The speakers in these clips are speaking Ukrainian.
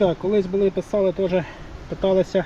Так, колись були писали теж, питалися,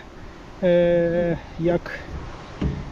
е, як,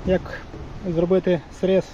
як зробити срез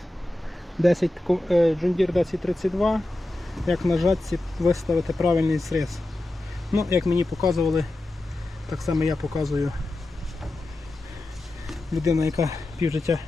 10, е, Deere 1032, як на жатці виставити правильний срез. Ну, як мені показували, так само я показую людина, яка півжиття,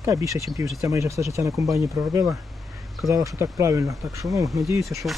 яка більше, ніж півжиття, майже все життя на комбайні проробила. Казала, що так правильно. Так що ну, надіюся, що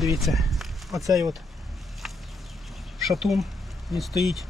дивіться, оцей от шатун, він стоїть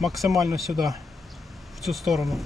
максимально сюди, в цю сторону.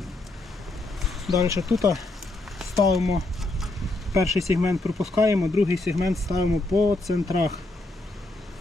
Далі тут ставимо перший сегмент пропускаємо, другий сегмент ставимо по центрах,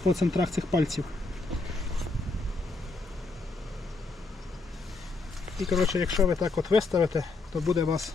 по центрах цих пальців. І коротше, якщо ви так от виставите, то буде у вас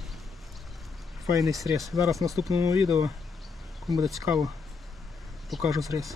файний сріз. Зараз в наступному відео, кому буде цікаво, покажу зріз.